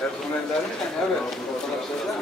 Personellerden evet. Arkadaşlar.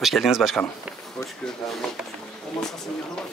Hoş geldiniz başkanım. Hoş gördük. O masasının yanı var?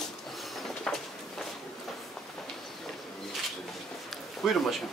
Buyurun başkanım.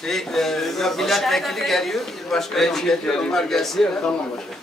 Şey, e, milletvekili geliyor, il başkanı evet, geliyor, onlar gelsin. Tamam başkanım.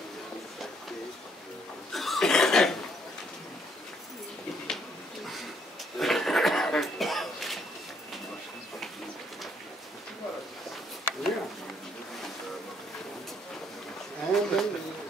Thank you.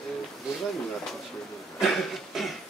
デザイになって終了。